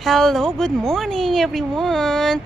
Hello, good morning everyone.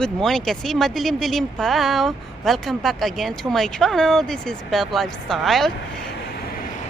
Good morning kasi madilim-dilim pa. Welcome back again to my channel. This is Beth Lifestyle.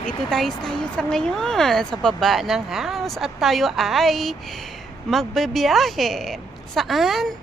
Dito tayo tayo sa ngayon sa baba ng house at tayo ay magbabiyahe. Saan?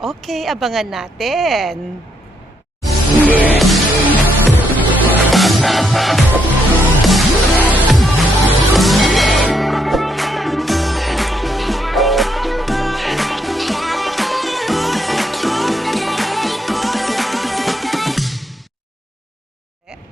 Okay, abangan natin.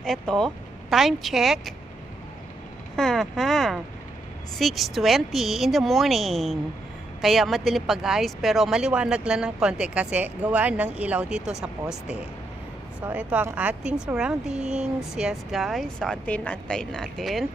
Ito, time check. Haha. 6.20 in the morning. Kaya madilim pa guys, pero maliwanag lang ng konti kasi gawa ng ilaw dito sa poste. So, ito ang ating surroundings. Yes guys, so antayin-antayin natin.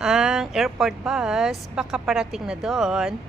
Ang airport bus, baka parating na doon.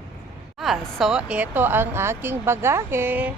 Ah, so ito ang aking bagahe.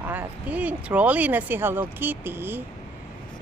Ating trolley na si Hello Kitty.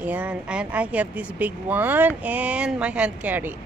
Yan. And I have this big one and my hand carry.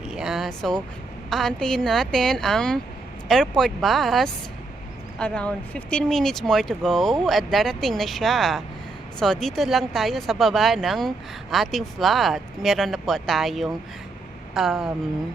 Yeah. So, aantayin natin ang airport bus. Around 15 minutes more to go at darating na siya. So, dito lang tayo sa baba ng ating flat. Meron na po tayong um,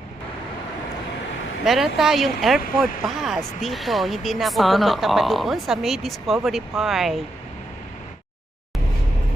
meron tayong airport bus dito. Hindi na ako Sana pupunta pa doon sa May Discovery Park.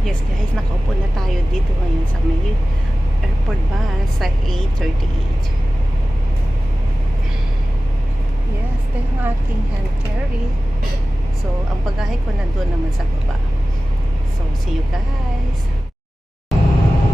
Yes guys, nakaupo na tayo dito ngayon sa may airport bus sa 8.38. Yes, ito yung aking hand carry. So, ang bagahe ko nandun naman sa baba. So, see you guys.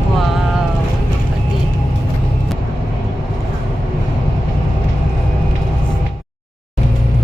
Wow, look at it.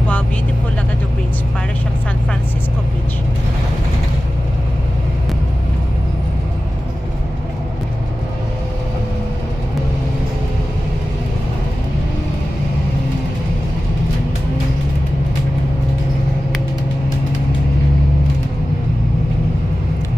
Wow, beautiful Lagado Bridge. Para siyang San Francisco Bridge.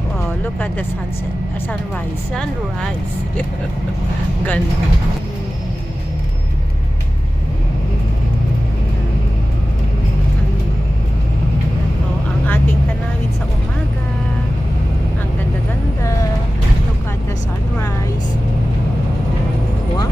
Oh, look at the sunset. Uh, sunrise. Sunrise. Ganda. Ito ang ating tanawin sa umaga. Ang ganda-ganda. Look at the sunrise. Wow!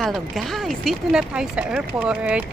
Hello guys! Dito na tayo sa airport.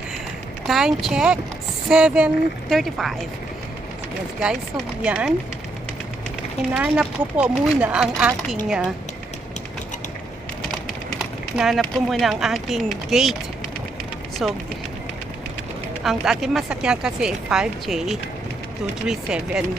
Time check, 7.35. Yes guys, so yan. Hinanap ko po muna ang aking uh, hinanap ko muna ang aking gate. So, ang aking masakyan kasi 5J 237.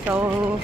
So,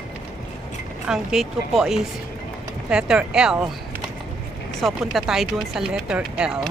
ang gate ko po is letter L. So, punta tayo doon sa letter L.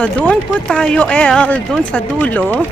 So, doon po tayo L, doon sa dulo.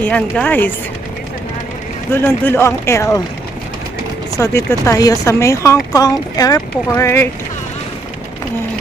Ayan guys. Dulong-dulo ang L. So, dito tayo sa may Hong Kong Airport. Ayan.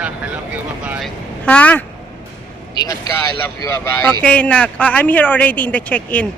I love you. Bye-bye. Ha? Ingat ka. I love you. Bye-bye. Okay, nak. Uh, I'm here already in the check-in.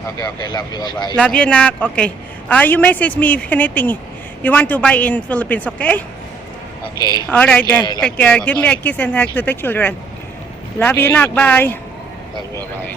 Okay, okay. Love you. Bye-bye. Love you, nak. Okay. Uh, you message me if anything you want to buy in Philippines, okay? Okay. All right care. then. Love Take you. care. Give me a kiss and hug to the children. Love you, Okay, nak. you too. Bye. Love you. Bye.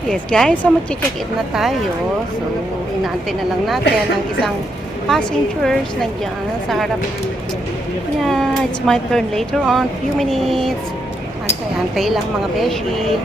Yes guys, so mag-check in na tayo. So, inaantay na lang natin ang isang passengers nandiyan sa harap. Yeah, it's my turn later on. Few minutes. Antay-antay lang mga beshi.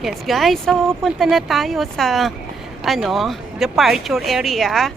Yes guys, so punta na tayo sa ano, departure area.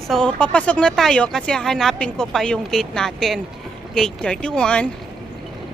So, papasok na tayo kasi hanapin ko pa yung gate natin. Gate 31.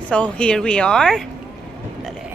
So, here we are. Dali.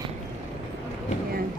Ayan.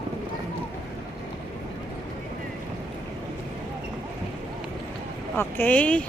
Okay.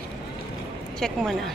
Check muna.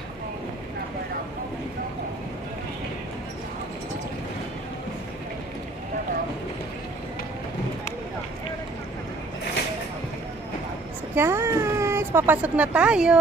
So guys, papasok na tayo.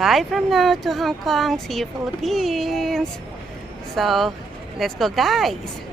Bye from now to Hong Kong. See you Philippines. So, let's go guys.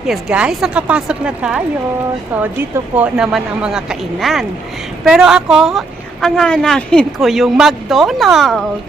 Yes guys, nakapasok na tayo. So, dito po naman ang mga kainan. Pero ako, ang hanapin ko yung McDonald's.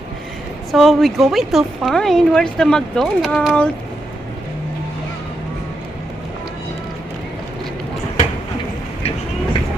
So, we going to find where's the McDonald's.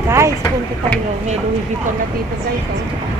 Guys, punta tayo. May Louis Vuitton na dito guys. Oh.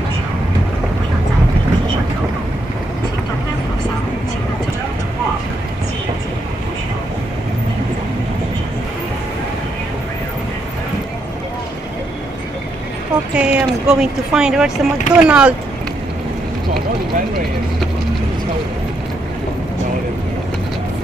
Okay, I'm going to find where's the McDonald's.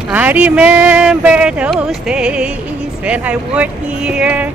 I remember those days when I worked here.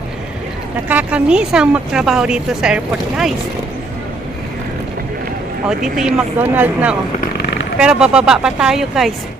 Nakakamiss ang magtrabaho dito sa airport, guys. Oh, dito yung McDonald's na, oh. Pero bababa pa tayo, guys.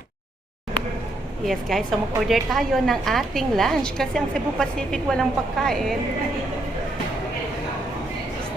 Yes, guys. So, mag-order tayo ng ating lunch kasi ang Cebu Pacific walang pagkain.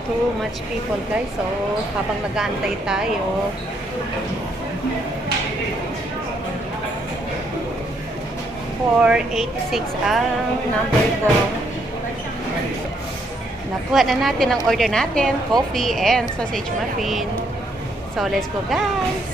Too much people, guys. So, habang nag-aantay tayo, for 86 ang number ko. Nakuha na natin ang order natin, coffee and sausage muffin. So, let's go guys!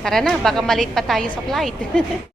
Tara na, baka malit pa tayo sa flight.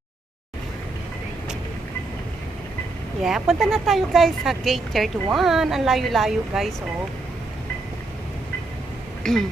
yeah, punta na tayo guys sa gate 31. Ang layo-layo guys, oh.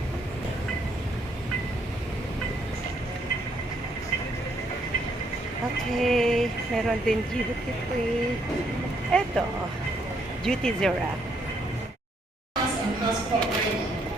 okay, meron din duty free. Eto, duty zero.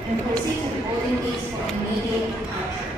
and proceed to the boarding gates for immediate departure.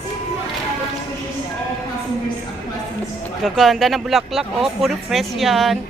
Singapore Airlines wishes all passengers a. Gaganda na bulaklak. Oh, puro fresh yan.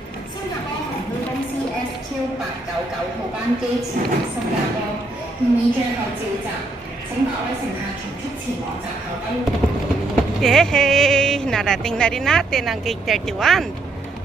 Yehey! Narating na rin natin ang gate 31.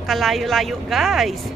Kalayo-layo guys.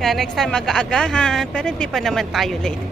Kaya next time mag-aagahan. Pero hindi pa naman tayo late.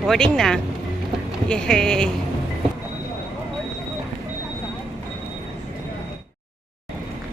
Boarding na. Yehey!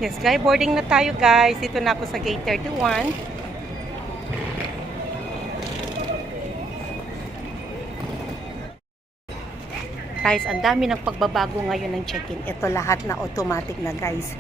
Yes guys, boarding na tayo guys. Dito na ako sa gate 31. Guys, ang dami ng pagbabago ngayon ng check-in. Ito lahat na automatic na guys.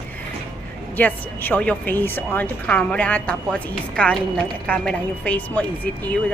Just show your face on the camera. Tapos i-scanning ng camera yung face mo. Is it you,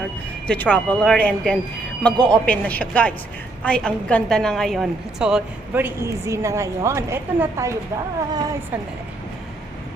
the, traveler? And then mag-o-open na siya guys. Ay, ang ganda na ngayon. So, very easy na ngayon. Ito na tayo guys. Sandali.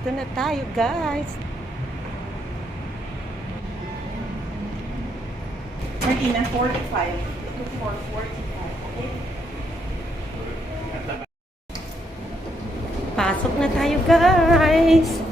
Ito na tayo guys. Martina, 45. Ito 445. Okay? Pasok na tayo, guys.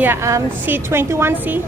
Yeah, um, C21C.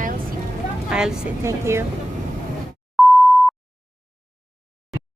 I'll see. I'll say thank you.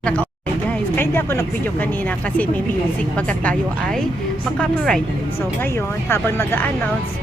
Naka-okay guys. Kaya hindi ako nag-video kanina kasi may music pagka tayo ay mag-copyright. So ngayon, habang nag-announce,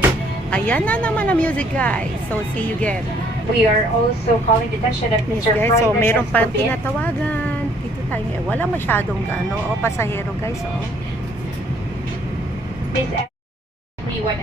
ayan na naman ang music guys. So see you again. We are also calling the attention of Yes Mr. guys, so meron pa Escobin. tinatawagan. Dito tayo. Eh, wala masyadong ano, o pasahero guys. Oh. One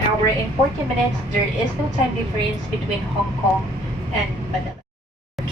hour and 40 minutes. There is no time difference between Hong Kong and Manila.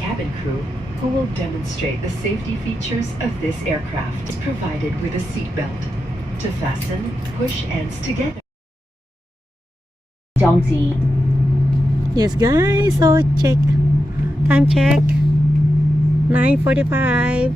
cabin crew who will demonstrate the safety features of this aircraft is provided with a seatbelt. To fasten, push ends together. Yes guys, so check. Time check. 9.45.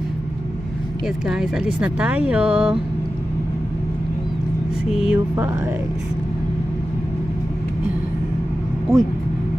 Yes guys, alis na tayo. See you guys. Uy,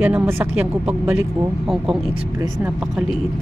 yan ang masakyan ko pagbalik oh. Hong Kong Express, napakaliit.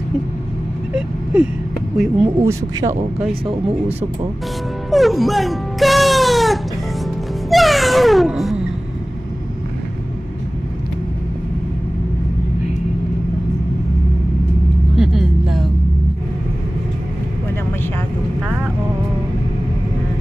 Uy, umuusok siya oh guys. Oh, umuusok oh. Oh my God! Wow! Love. Walang masyadong tao. Ayan.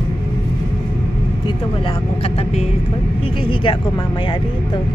Dito wala akong katabi. Higa-higa ko mamaya dito.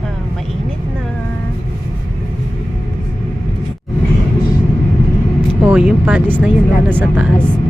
Ah, mainit na. Padis na yun, no, nasa taas.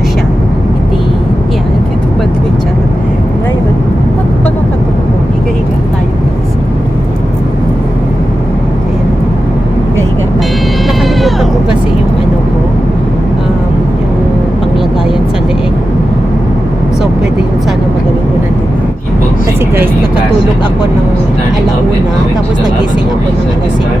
Guys, nakatulog ako ng alauna, tapos nagising ako ng alas 5.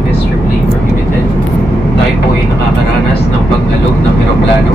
Tayo po ay nakakaranas ng paggalog ng eroplano.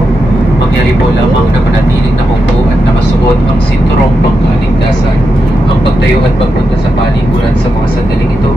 Mangyari po lamang na manatiling nakaupo at nakasuot ang sinturong pangkaligtasan. Ang pagtayo at pagpunta sa paliguran sa mga sandaling ito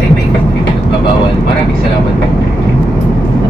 ay may pinagbabawal. Maraming salamat po.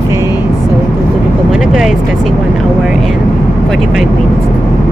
Okay, so tutulog ko muna guys kasi 1 hour and 45 minutes na.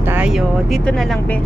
Tayo. Dito na lang, be.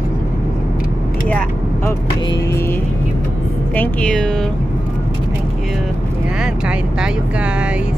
Yeah. Okay. Thank you. Thank you. Yan, kain tayo guys.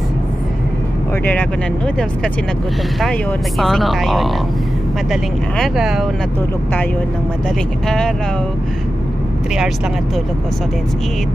Order ako ng noodles kasi nagutom tayo. Nagising Sana tayo all. ng madaling araw. Natulog tayo ng madaling araw. 3 hours lang ang tulog ko. So, let's eat.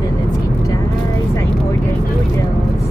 Then let's eat guys. I ordered noodles.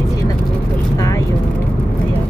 Kasi nagutom tayo. Kaya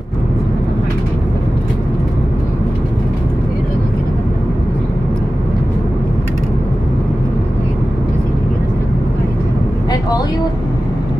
And all you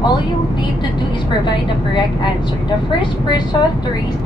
all you need to do is provide the correct answer. The first person to raise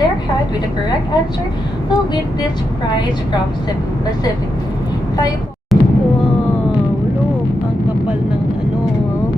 hand with the correct answer will win this prize from Cebu Pacific. Tayo po Wow, look, ang kapal ng ano, oh.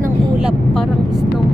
ng ulap, parang snow.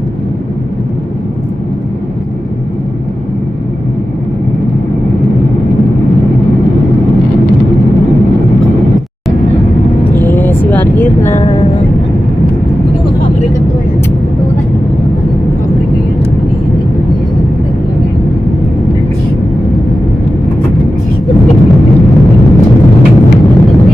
Yes, we are here na.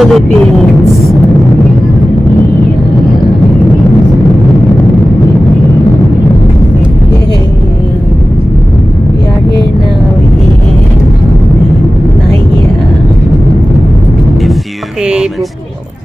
Philippines.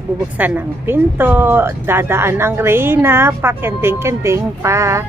bubuksan ang pinto, dadaan ang reyna, pa kending-kending pa.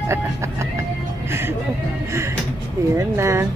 Yun na.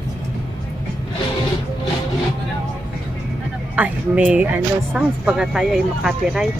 Ay, may ano sounds pagka tayo ay makapiright.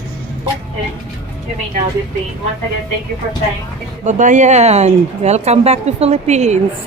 Okay. You may now be playing. Once again, thank you for flying. Babayan, welcome back to Philippines.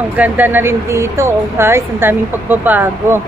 Ang ganda na rin dito, oh guys, ang daming pagbabago.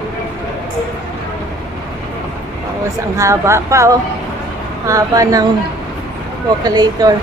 Tapos ang haba pa, oh. Haba ng vocalator.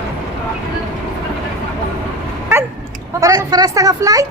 An? Para, para sa nga flight?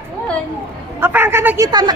Apa ang ka nakita na?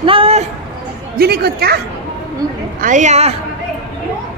Na, jilikot ka? Ay, ah.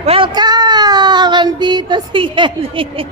Welcome! Andito si Kelly.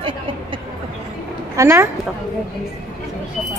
Ana?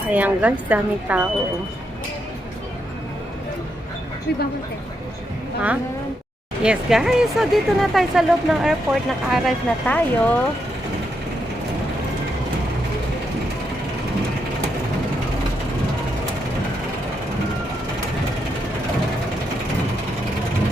Ayan guys, daming tao. oh. Ha? Yes guys, so dito na tayo sa loob ng airport. Naka-arrive na tayo.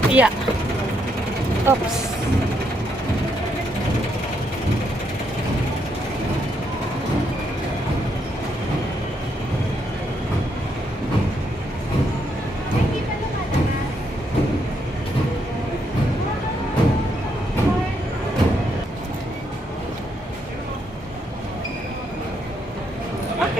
Yeah. Oops.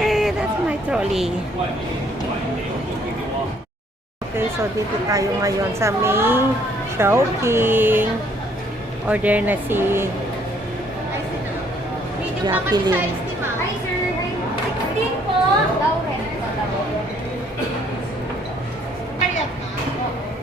Okay, that's my trolley. Okay, so dito tayo ngayon sa main shopping. Order na si Jacqueline. Hi, sir. 16 po.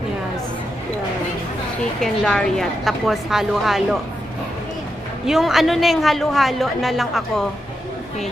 Yes. Yeah. Chicken lariat. Tapos halo-halo. Yung ano na yung halo-halo na lang ako. Okay.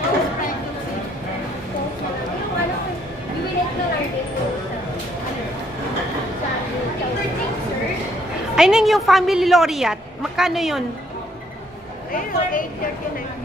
Ay, nang yung family laureate. Magkano yun?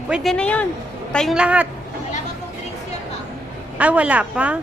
Pwede na yun. Tayong lahat. Ay, wala pa?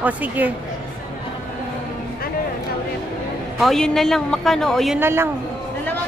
O, sige. O, yun na lang. Makano? O, yun na lang.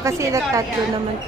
Kasi nagtatlo naman.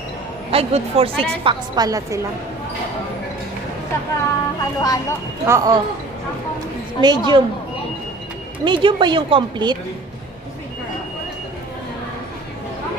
Ay, good for six packs pala sila. Saka halo-halo. Oo. Medium. Medium ba yung complete?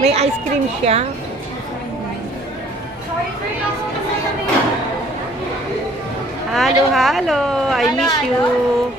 May ice cream siya. Halo, halo. I miss you.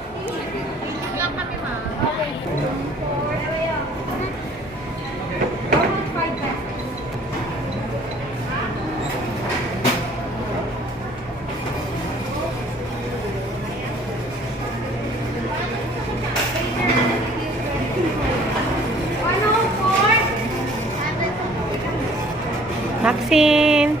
Maxine.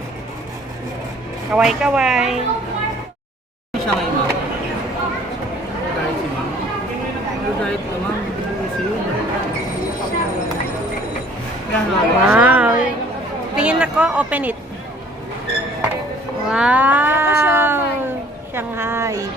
Kaway-kaway. siya ngayon, ma'am. Diet si ma'am. Diet ka, ma'am. Wow. Tingin ako, open it. Wow. Shanghai.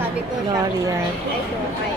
Sabi ko, L'Oreal. ay, okay.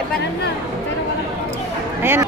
Eh, parang na. Pero wala Ayan.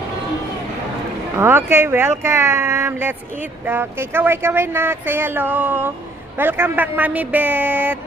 Okay, welcome. Let's eat. Okay, kaway-kaway na. Say hello. Welcome back, Mami Beth.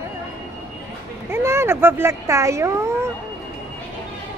Yan na, nagbablog tayo.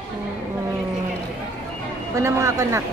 Mm. Una mga anak.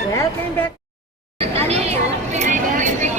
Welcome back.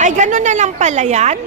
Ay, ganun na lang pala yan?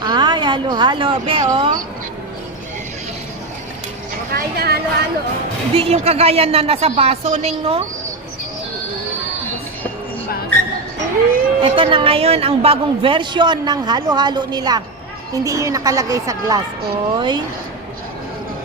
Ay, halo-halo. Be, oh. Kain na halo-halo. Hindi yung kagaya na nasa baso, Ning, no? Ito na ngayon, ang bagong version ng halo-halo nila. Hindi yun nakalagay sa glass. Oy,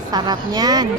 sarap niyan.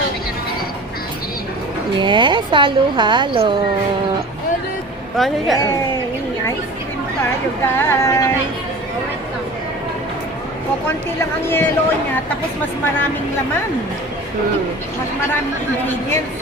Yes, halo-halo. Ano? Yay, ice cream tayo, guys. Kukunti lang ang yellow niya, tapos mas maraming laman. Mas maraming ingredients.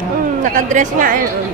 Mm, naka-dress nga eh. mm.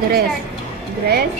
Dress. Dress?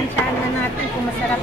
Sustensyahan na natin kung masarap.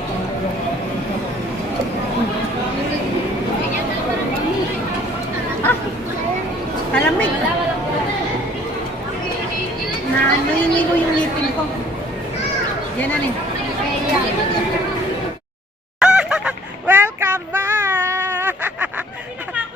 Ah, kalamig. Na nangingigo yung ngipin ko. Yan na rin. Welcome back!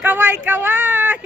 Kaway, kaway!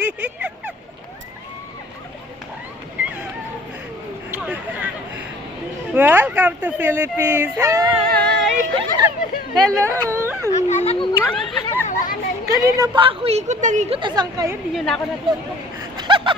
Welcome to Philippines! Hi! Hello! Kanina pa ako ikot ng ikot. Asan kayo? Hindi nyo na ako natulog.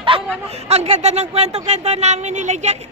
Ang ganda ng kwento-kwento namin nila Jack.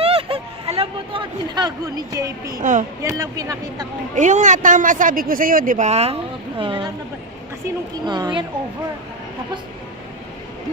Alam mo to ang tinago ni JP. Oh. Yan lang pinakita ko. Eh, yung nga tama sabi ko sa'yo, di ba? Oh, buti na Oh. lang na Kasi nung kinilo Ah. yan over. Tapos,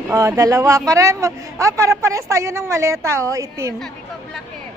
Oh, dalawa. Para, oh, para pares tayo ng maleta, oh, itim. sabi ko black eh.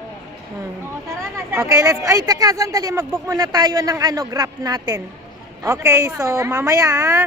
Hmm. Oh, tara na. Okay, let's... Ay, teka, sandali. Mag-book muna tayo ng ano, grab natin. Okay, so mamaya, ha?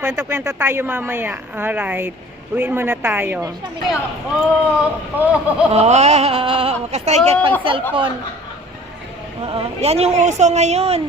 Kwento-kwento tayo mamaya. Alright. Uwiin muna tayo. Oh, oh, Oh, makas tayo pang cellphone. Oo. Yan yung uso ngayon.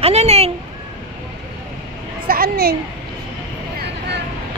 Ano, Neng? Saan, Neng?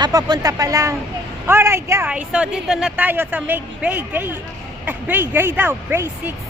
Ah, papunta pa lang. Alright, guys. So, dito na tayo sa Make Bay Gay. Bay Gay daw. Basics.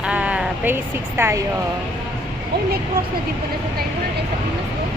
Ah, basics tayo. Oh, may cross na din pala sa Taiwan eh, sa Pinas eh.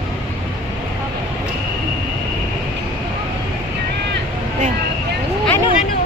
Neng. Ano, ano?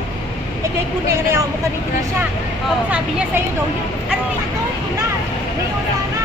Eh, kay kunay na yung mukha ni Trisha. Tapos sabi niya sa'yo daw, yun. Ano oh. ito? Pula. May sana.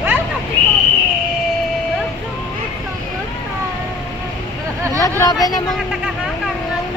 Welcome to! Wala, grabe naman.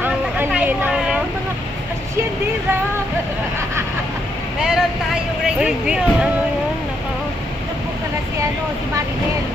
Ang ang linaw, no? Asyendera. Meron tayong reunion. Ano yun? Naka... Nagbook na si ano, si Marinel.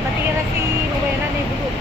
Pati na si Rowena na yung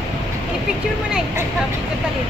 I-picture mo na eh. Picture talit.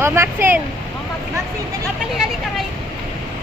Oh, Maxine. Oh, Max Maxine, dali. Dali, dali ka ngayon.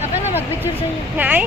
Ako na mag-picture sa'yo. Nga ay?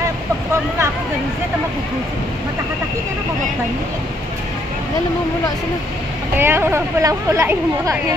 Kaya pag pamukha ko ganun siya. Matakataki ka na mababanyo. Nalamumula sila. Kaya pulang-pula yung mukha niya.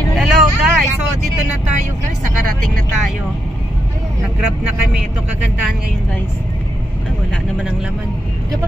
Hello guys, so dito na tayo guys, nakarating na tayo. Nag-grab na kami. Ito kagandahan ngayon guys. Ay, wala naman ang laman.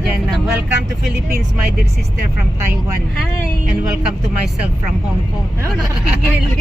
Yan na. Welcome to Philippines, my dear sister from Taiwan. Hi. And welcome to myself from Hong Kong. Oh, nakapigil.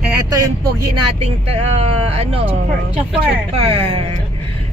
Eh, ito yung pogi nating uh, ano, chauffeur.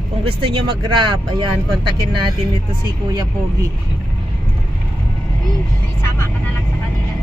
Kung gusto niyo mag-grab, ayan, kontakin natin dito si Kuya Pogi. Sama ka na lang sa kanila.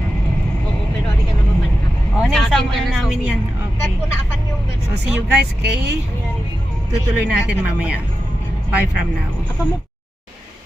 Oo, pero hindi ka naman man. Oh, next Sa akin sama ka na na, namin yan. Okay. ko naapan yung ganun. So, see you guys kay tutuloy natin mamaya. Bye from now. Apa mo?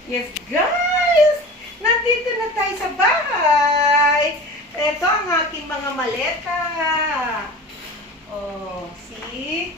Yes, guys! Nandito na tayo sa bahay. Ito ang aking mga maleta. Oh, see?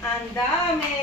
Ang dami.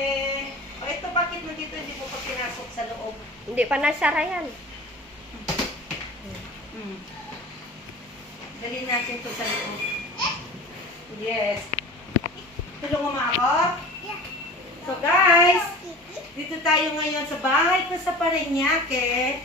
Oh, ito bakit nandito hindi mo pa pinasok sa loob? Hindi pa nasara yan. Hmm. Dalhin natin to sa loob. Yes. Tulungan mo ako? So guys, dito tayo ngayon sa bahay ko sa Parañaque.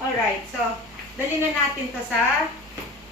Alright, so dali na natin to sa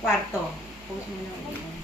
kwarto. Pause mo na ulit.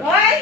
Hoy!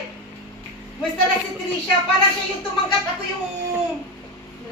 Musta na si Trisha? Parang siya yung tumangkat ako yung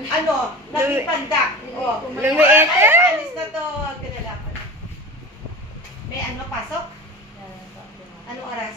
ano, naging pandak. Oh, Lumiit. Ay, alis na to. May ano, pasok? Anong oras?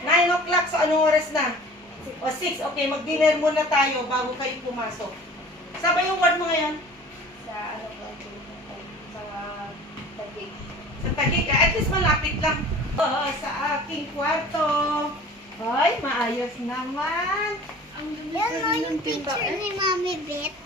9 o'clock. So, anong oras na? O 6. Okay, mag-dinner muna tayo bago kayo pumasok. Saan ba yung ward mo ngayon? Sa ano po, sa Taguig. Sa Taguig. ah, At least malapit lang. Oo, sa aking kwarto. Hoy, maayos naman. Yan o yung picture ni Mami Bet.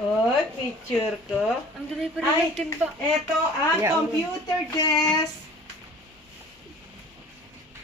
Oh, picture ko. Ang pa Ay, rin timba. Ito ang Yeah. computer desk.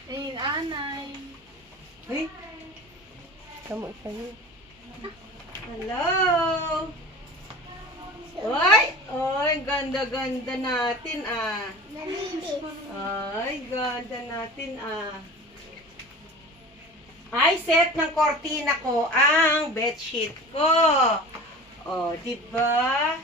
Ayun, anay. Uy, Kamu sa'yo. hello. Uy, oy, ganda-ganda natin ah. Ay, ganda natin ah. Ay, set ng kortina ko ang bedsheet ko. Oh, di ba?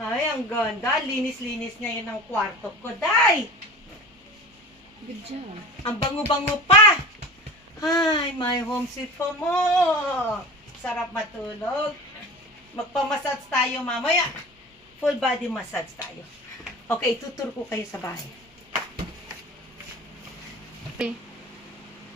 Ay, ang ganda. Linis-linis ngayon ng kwarto ko. Day! Good job. Ang bango-bango pa. Ay, my home sweet home mo. Sarap matulog. Magpamassage tayo mamaya. Full body massage tayo. Okay, tutur ko kayo sa bahay. Okay.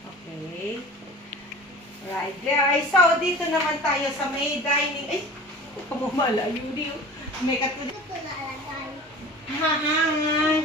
Okay. Right guys. So, dito naman tayo sa may dining. Ay, kamumala. Yuri. May katulad. Hi!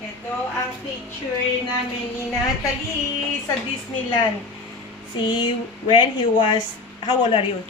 Ito ang picture namin ni Natalie sa Disneyland. See, when he was, how old are you?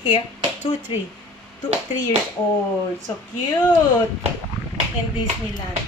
Here? Two, three. Two, three years old. So cute! In Disneyland.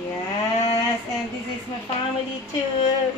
Yes, and this is my family too.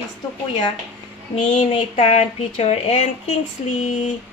Is to Kuya, me, Nathan, Peter, and Kingsley.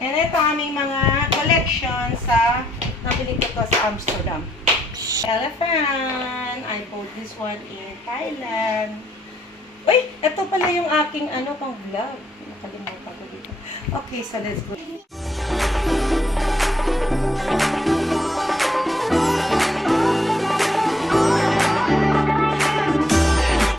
And ito aming mga collection sa nabili ko to sa Amsterdam. Elephant. I bought this one in Thailand. Uy, ito pala yung aking ano pang vlog. Nakalimutan ko dito. Okay, so let's go.